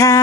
ค่ะ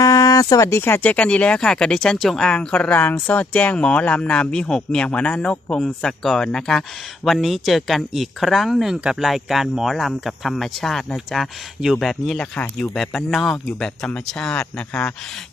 สวัสดีค่ะ เจอกันอีกแล้วค่ะกับดิฉันจงอางครางซ่อแจ้งหมอลำนามวิหกเมียงหัวหน้านกพงศกรนะคะ วันนี้เจอกันอีกครั้งหนึ่งกับรายการหมอลำกับธรรมชาตินะจ๊ะ อยู่แบบนี้แหละค่ะ อยู่แบบบ้านนอก อยู่แบบธรรมชาตินะคะ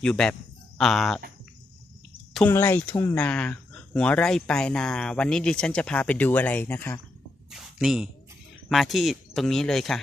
อยู่แบบทุ่งไร่ทุ่งนา หัวไร่ปลายนา วันนี้ดิฉันจะพาไปดูอะไรนะคะ นี่ มาที่ตรงนี้เลยค่ะ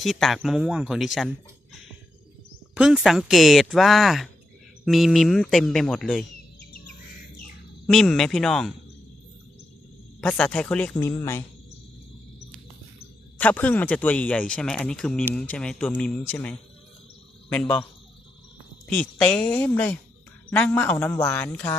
ที่ตากมะม่วงของดิฉัน เพิ่งสังเกตว่ามีมิมเต็มไปหมดเลย มิมไหมพี่น้อง ภาษาไทยเขาเรียกมิมไหม ถ้าพึ่งมันจะตัวใหญ่ๆใช่ไหม อันนี้คือมิมใช่ไหมตัวมิมใช่ไหมเมนบอพี่เต็มเลย นั่งมาเอาน้ำหวานค่ะ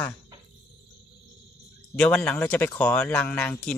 เดี๋ยววันหลังเราจะไปขอรังนางกิน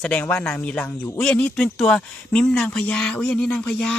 แสดงว่านางมีรังอยู่ อุ้ยอันนี้เป็นตัวมิมนางพญา อุ้ยอันนี้นางพญา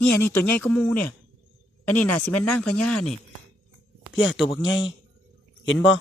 นี่อันนี้ตัวใหญ่ก็มูเนี่ย อันนี้น่าสิเป็นนางพญานี่เพี่ยตัวบักใหญ่เห็นบ่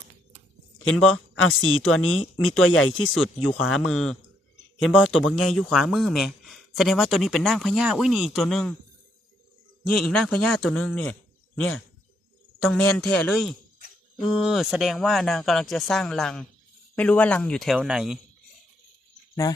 เห็นบ่เอาสีตัวนี้มีตัวใหญ่ที่สุดอยู่ขวามือ เห็นบ่ตัวบักใหญ่อยู่ขวามือแหม่แสดงว่าตัวนี้เป็นนางพญาอุ้ยนี่อีกตัวหนึ่งเนี่ยอีกนางพญาตัวหนึ่งเนี่ย เนี่ย ต้องแมนแท้เลยเออ แสดงว่านางกำลังจะสร้างรัง ไม่รู้ว่ารังอยู่แถวไหน นะ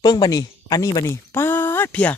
เปิ้งบันนี่อันนี้บันนี่ป้าเพีย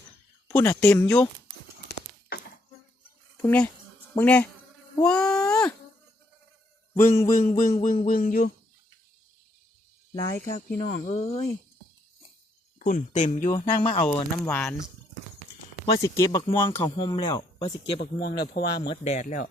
พูดน่ะเต็มอยู่ พึ่งเนี่ยมึงเนี่ยว้าวึงวึงวึงวึงวึงอยู่หลายครับพี่น้องเอ้ยพุ่นเต็มอยู่นั่งมาเอาน้ำหวาน ว่าสิเก็บบักม่วงเขาห่มแล้ว ว่าสิเก็บบักม่วงแล้วเพราะว่าเมดแดดแล้ว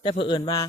แต่เผอิญว่า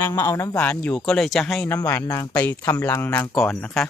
นางมาเอาน้ำหวานอยู่ก็เลยจะให้น้ำหวานนางไปทำรังนางก่อนนะคะ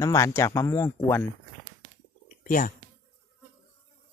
น้ำหวานจากมะม่วงกวนเพีย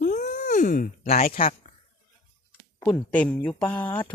อืมหลายคัก พุ่นเต็มอยู่ป้าโท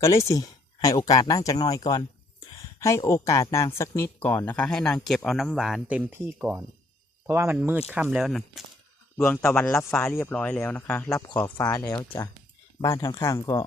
ก็เลยสิ ให้โอกาสนางจักน่อยก่อน ให้โอกาสนางสักนิดก่อนนะคะ ให้นางเก็บเอาน้ำหวานเต็มที่ก่อน เพราะว่ามันมืดค่ำแล้วนั่นดวงตะวันรับฟ้าเรียบร้อยแล้วนะคะ รับขอบฟ้าแล้วจ้ะบ้านข้างๆก็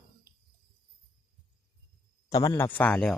ตะวันรับฟ้าแล้ว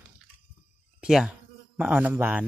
เพียมาเอาน้ำหวาน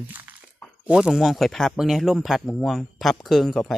โอ้ยบังม่วงข่อยพับเบางเนี้ยล่มพัดบังม่วงพับเคืองกับไผ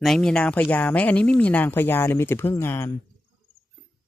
ไหนมีนางพญาไหมอันนี้ไม่มีนางพญาเลยมีแต่พึ่งงาน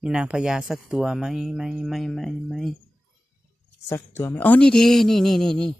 มีนางพญาสักตัวไหมไม่ไม่ไม่ไม่สักตัวไหมอ๋อนี่เดนี่นี่นี่นี่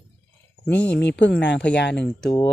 นี่มีพึ่งนางพญาหนึ่งตัว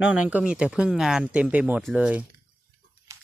นอกนั้นก็มีแต่พึ่งงานเต็มไปหมดเลย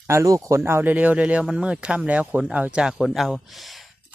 เอาลูกขนเอาเร็วๆเร็วๆมันมืดค่ำแล้วขนเอาจ้าขนเอา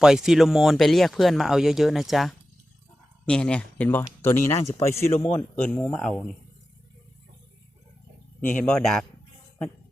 ปล่อยฟิโลโมนไปเรียกเพื่อนมาเอาเยอะๆนะจ๊ะเนี่ยเนี่ยเห็นบ่ตัวนี้นั่งจะปล่อยฟิโลโมนเอิญมูมาเอานี่นี่เห็นบ่ดัก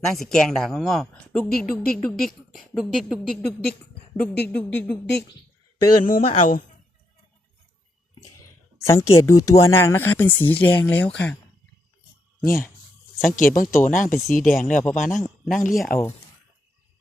นั่งสิแกงดักงอดุกดิกดุกดิกดุกดิกดุกดิกดุกดิกดุกดิกดุกดิกดุกดิกดุกดิกไปเอิญมูมาเอา สังเกตดูตัวนางนะคะ เป็นสีแดงแล้วค่ะ เนี่ย สังเกตเบื้องตัวนางเป็นสีแดงแล้วเพราะว่านั่งนั่งเลี่ยเอา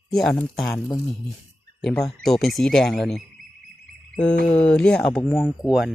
เลี่ยเอาน้ำตาลเบื้องนี่นี่เห็นป่ะตัวเป็นสีแดงแล้วนี่เออเลี่ยเอาบกม่วงกวน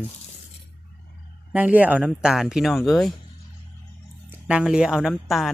นั่งเลี่ยเอาน้ำตาลพี่น้องเอ้ยนางเลียเอาน้ำตาล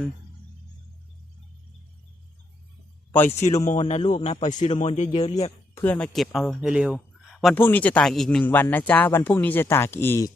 ปล่อยฟิโลโมนนะลูกนะปล่อยฟิโลโมนเยอะๆเรียกเพื่อนมาเก็บเอาเร็วๆวันพรุ่งนี้จะตากอีกหนึ่งวันนะจ๊ะวันพรุ่งนี้จะตากอีก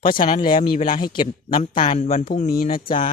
เพราะฉะนั้นแล้วมีเวลาให้เก็บน้ำตาลวันพรุ่งนี้นะจ๊ะ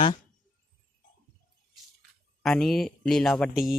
อันนี้ลีลาวดี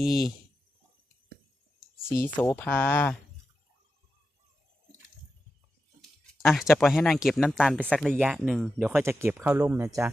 สีโสภาอะจะปล่อยให้นางเก็บน้ำตาลไปสักระยะหนึ่งเดี๋ยวค่อยจะเก็บเข้าร่มนะจ๊ะ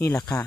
นี่แหละค่ะ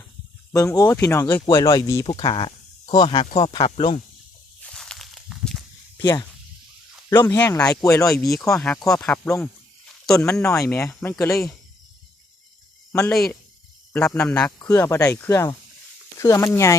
เบิงโอ้พี่น้องเอ้ยกล้วยลอยหวีผู้ขาข้อหักข้อพับลง เพียล่มแห้งหลายกล้วยลอยหวีข้อหักข้อพับลงต้นมันหน้อยแหมมันก็เลย มันเลยรับน้ำหนักเครือบ่ได้เครือเครือมันใหญ่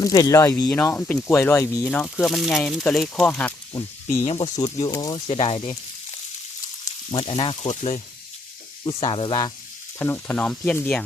มันเป็นลอยหวีเนาะมันเป็นกล้วยลอยหวีเนาะเครือมันใหญ่มันก็เลยข้อหักอุ่นปียังบ่สุดอยู่โอ้เสียดายเด้หมดอนาคตเลย อุตส่าห์ไปว่า ทนุถนอมเพี้ยนเลี้ยง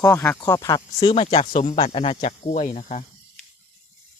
ข้อหักข้อพับซื้อมาจากสมบัติอาณาจักรกล้วยนะคะ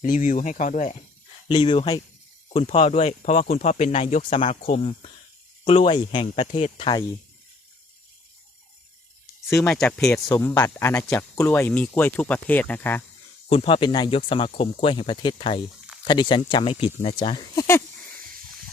รีวิวให้เขาด้วย รีวิวให้คุณพ่อด้วย เพราะว่าคุณพ่อเป็นนายกสมาคม กล้วยแห่งประเทศไทย ซื้อมาจากเพจสมบัติอาณาจักรกล้วยมีกล้วยทุกประเภทนะคะ คุณพ่อเป็นนายกสมาคมกล้วยแห่งประเทศไทย ถ้าดิฉันจำไม่ผิดนะจ๊ะ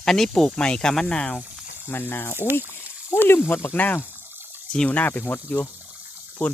อันนี้ปลูกใหม่ค่ะมะนาวมะนาวอุ้ยอุ้ยลืมหดบักนาวสิหิวหน้าไปหดอยู่พุ่น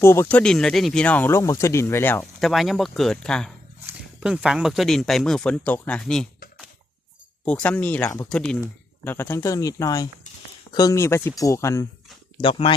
ปลูกบักทั่วดินเลยได้นี่พี่น้องลงบักทั่วดินไว้แล้ว แต่ว่ายังบ่เกิดค่ะ เพิ่งฝังบักทั่วดินไปมือฝนตกนะนี่ ปลูกซ้ำนี่ละบักทั่วดิน แล้วก็ทั้งเครื่องนิดหน่อย เครื่องนี้ไปสิปลูกกันดอกไม้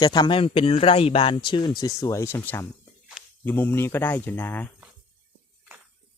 จะทำให้มันเป็นไร่บานชื่นสวยๆช่ำๆอยู่มุมนี้ก็ได้อยู่นะ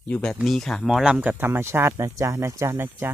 อยู่แบบนี้ค่ะ หมอลำกับธรรมชาตินะจ๊ะนะจ๊ะนะจ๊ะ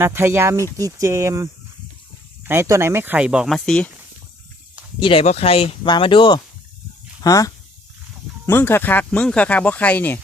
นัทยามีกีเจม ไหนตัวไหนไม่ไข่บอกมาสิอีไหนบอกไข่วามาดูฮะมึงคักคักมึงคักคักบอกไข่เนี่ย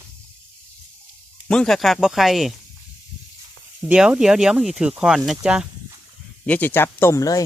มึงคักคักบอกไข่เดี๋ยวเดี๋ยวเดี๋ยวมึงถือคอนนะจ๊ะเดี๋ยวจะจับต้มเลย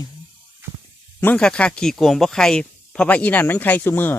มึงคักคักขี่โกงบอกไข่เพราะว่าอีนั่นมันไข่ซุมือ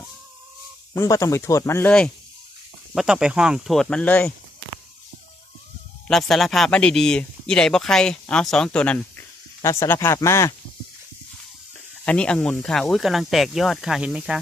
มึงบ่ต้องไปโทษมันเลยบ่ต้องไปห้องโทษมันเลย รับสารภาพมาดีๆอีใดบ่ใคร เอาสองตัวนั้น รับสารภาพมาอันนี้องุ่นค่ะ อุ้ยกำลังแตกยอดค่ะเห็นไหมคะ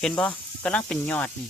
เห็นบ่กำลังเป็นยอดนี่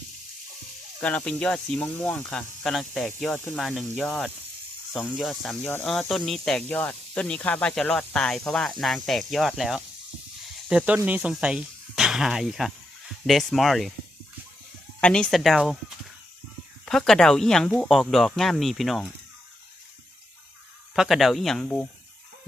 กำลังเป็นยอดสีม่วงๆค่ะกำลังแตกยอดขึ้นมาหนึ่งยอดสองยอดสามยอดเออต้นนี้แตกยอด ต้นนี้คาดว่าจะรอดตาย เพราะว่านางแตกยอดแล้ว แต่ต้นนี้สงสัยตายค่ะเดสมอร์ลอันนี้สะเดาพักกระเดาอีหยังบูออกดอกงามนี่พี่น้องพักกระเดาอีหยังบู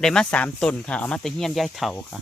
ได้มาสามต้นค่ะ เอามาแต่เฮียนย้ายเถาค่ะ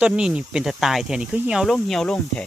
ต้นนี้นี่เป็นตะตายแท้นี่คือเหี่ยวลงเหี่ยวลงแท้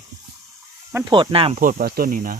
มันโพดน้ำโพดว่าต้นนี้นะ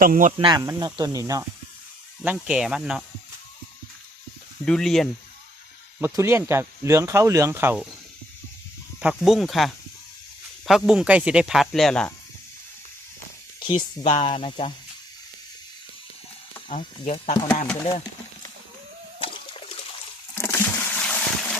ต้องงดน้ำมันเนาะต้นนี้เนาะร่างแก่มันเนาะดูเรียนบักทุเรียนกับเหลืองเขาเหลืองเขาผักบุ้งค่ะผักบุ้งใกล้สิได้พัดแล้วล่ะ คิสบานะจ๊ะ เอาเดี๋ยวตักเอาน้ำกันเด้อ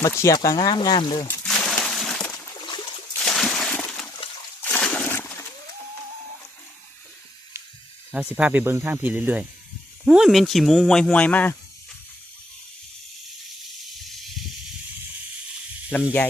มาเขียบกันงามงามๆเลยเราสิพาไปเบิ้งทางพี่เรื่อยๆหุ้ยเหม็นขี้หมูห่วยห่วยๆมากลำไย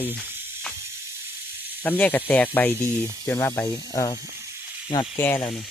ลำไยก็แตกใบดี จนว่าใบ เออยอดแก่แล้วนี่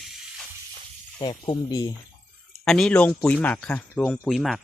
แตกพุ่มดี อันนี้โรงปุ๋ยหมักค่ะโรงปุ๋ยหมัก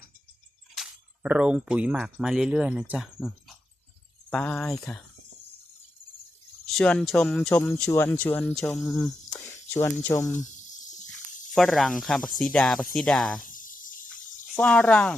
โรงปุ๋ยหมักมาเรื่อยๆนะจ๊ะป้ายค่ะ ชวนชมชมชวนชวนชม ชวนชม ฝรั่งค่ะบักซีดาบักซีดาฝรั่ง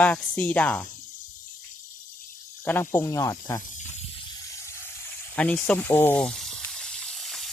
บักซีดากำลังปรุงยอดค่ะ อันนี้ส้มโอ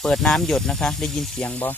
เปิดน้ำหยดนะคะ ได้ยินเสียงบ่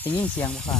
ได้ยินเสียงบ่ค่ะ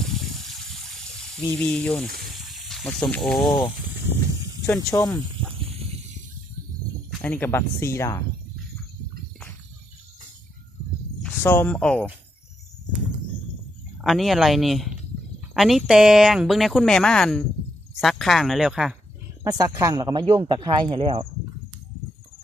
วีวียุ่นมักส้มโอ ชวนชม อันนี้กับบักซีดาส้มโอ อันนี้อะไรนี่ อันนี้แตงเบิ่งในคุณแม่มาอ่านซักข้างแล้วค่ะ มาซักข้างแล้วก็มาโยงตะไคร้ให้แล้ว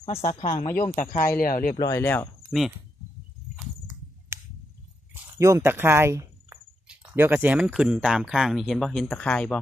มาซักข้างมาโยงตะไคร้แล้ว เรียบร้อยแล้ว นี่โยงตะไคร้เดี๋ยวกระเสียมันขึ้นตามข้างนี่เห็นบ่เห็นตะไคร้บ่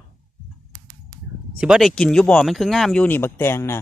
สิบ่ได้กินอยู่บ่มันคืองามอยู่นี่ บักแตงนะ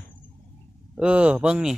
เออเบิ่งนี่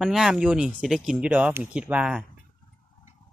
มันงามอยู่นี่สิได้กินอยู่ดอกนี่คิดว่า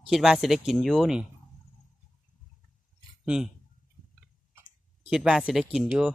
คิดว่าสิได้กินอยู่นี่ นี่ คิดว่าสิได้กินอยู่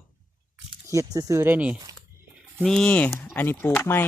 คิดซื้อได้นี่ นี่ อันนี้ปลูกไม่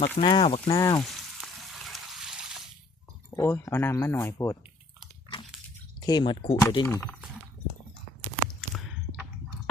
บักนาวบักนาวโอ้ย เอาน้ำมาหน่อยโพดเท่เหมือนกุเลยได้นี่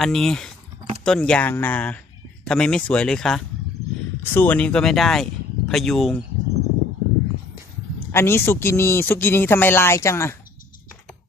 อันนี้ต้นยางนาทำไมไม่สวยเลยคะ สู้อันนี้ก็ไม่ได้พยุง อันนี้สุกินีสุกินีทำไมลายจังอะ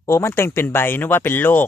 โอ้มันแต่งเป็นใบนึกว่าเป็นโรค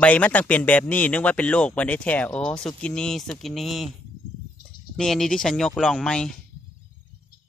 ใบมันตั้งเป็นแบบนี้นึกว่าเป็นโรคมันได้แท้โอ้สุกินีสุกินีนี่อันนี้ที่ฉันยกลองไหม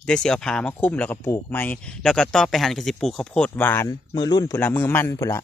เดี๋ยวเสิเอาผ้ามาคุ้มแล้วก็ปลูกไม้แล้วก็ต่อไปหันก็สิปลูกข้าวโพดหวาน มือรุ่นผุละมือมั่นผุละ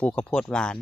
ปลูกข้าวโพดหวาน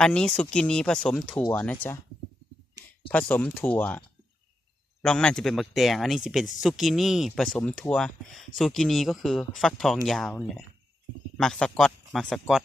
อันนี้สุกินีผสมถั่วนะจ๊ะ ผสมถั่วลองนั่นจะเป็นบักแตง อันนี้จะเป็นสุกินีผสมถั่วสุกินีก็คือฟักทองยาวเนี่ยมักสกอตมักสกอต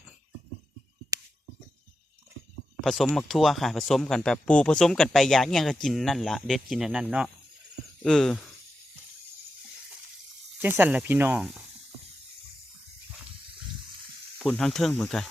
ผสมหมักทั่วค่ะ ผสมกันไปปูผสมกันไปอยากอิหยังก็กินนั่นละเด็ดกินนั่นเนาะเออเจ้าสันละพี่น้องผุนทั้งเทิงเหมือนกัน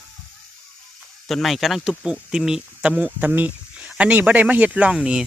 ต้นไม้กำลังตุปุติมิตะมุตะมิ อันนี้บ่ได้มาเฮ็ดร่องนี่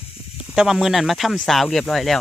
แต่ว่ามือนั้นมาทำสาวเรียบร้อยแล้ว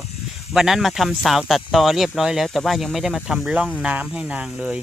วันนั้นมาทำสาวตัดตอเรียบร้อยแล้ว แต่ว่ายังไม่ได้มาทำร่องน้ำให้นางเลย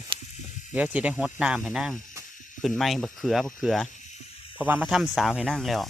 เดี๋ยวจะได้หดน้ำให้นางขึ้นไม้บะเขือบะเขือ เพราะว่ามาทำสาวให้นางแล้ว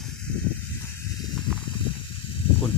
พุ่น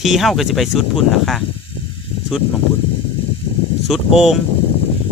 ทีเฮ้าก็จะไปสุดพุ่นแล้วค่ะสุดมองพุ่นสุดโอง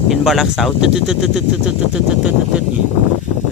เห็นบ่รักเสาตึ๊ดตึ๊ดตึ๊ดตึ๊ดตึ๊ดตึ๊ดตึ๊ดตึ๊ดตึ๊ดตึ๊ดตึ๊ดนี่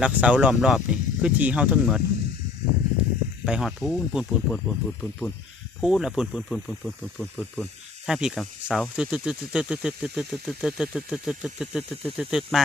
รักเสาล้อมรอบนี่คือทีเฮาทั้งหมด ไปหอดพูนพูนพูนพูนพูนพูนพูนพูนพูนละพูนพูนพูนพูนพูนพูนพูนพูนพูนถ้าพี่กับเสาตึ๊ดตึ๊ดตึ๊ดตึ๊ดตึ๊ดตึ๊ดตึ๊ดตึ๊ดตึ๊ดตึ๊ดตึ๊ดตึ๊ดตึ๊ดตึ๊ดตึ๊ดตึ๊ดตึ๊ดตึ๊ดตึ๊ดมา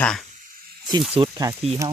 ค่ะ สิ้นสุดค่ะทีเฮา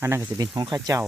อันนั้นก็จะเป็นของข้าเจ้า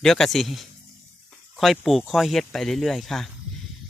เดี๋ยวก็สิ ค่อยปลูกค่อยเฮ็ดไปเรื่อยๆ ค่ะ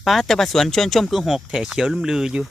ป้าแต่ว่าสวนชวนชมคือหกแถเขียวลืมลืออยู่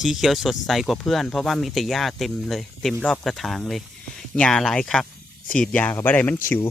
สีเขียวสดใสกว่าเพื่อน เพราะว่ามีแต่หญ้าเต็มเลย เต็มรอบกระถางเลยหญ้าหลายคักสีดยากับอะไรมันขิว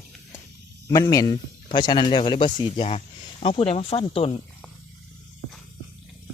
มันเหม็น เพราะฉะนั้นแล้วก็เลยบ่สีดยา เอาผู้ใดมาฟันต้น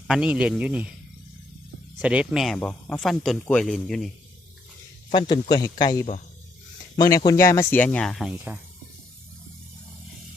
อันนี้เรียนอยู่นี่เสด็จแม่บอกมาฟันต้นกล้วยเรียนอยู่นี่ ฟันต้นกล้วยให้ไก่บอกเมื่อไหนคุณยายมาเสียหญ้าให้ค่ะ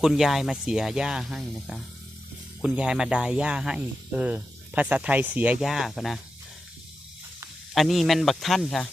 คุณยายมาเสียหญ้าให้นะคะ คุณยายมาดายหญ้าให้ เออ ภาษาไทยเสียหญ้าพะนะ อันนี้แมันบักท่านค่ะ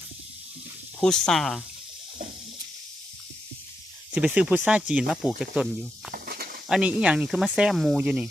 พุทราสิไปซื้อพุทราจีนมาปลูกจากต้นอยู่ อันนี้อีกอย่างนี้คือมาแซมมูอยู่นี่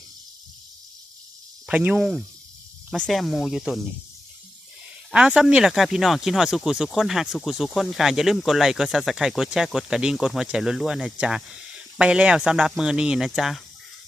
พยุงมาแซมมูอยู่ต้นนี่อ้าวซ้ำนี่แหละค่ะพี่น้องกินหอดสุกุสุขคนหักสุกุสุขคนค่ะอย่าลืมกดไลค์กดซับสไครต์กดแชร์กดกระดิ่งกดหัวใจรัวๆนะจ๊ะไปแล้วสำหรับมือนี้นะจ๊ะ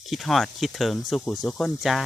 คิดหอดคิดถึงสุขุสุขคนจ้า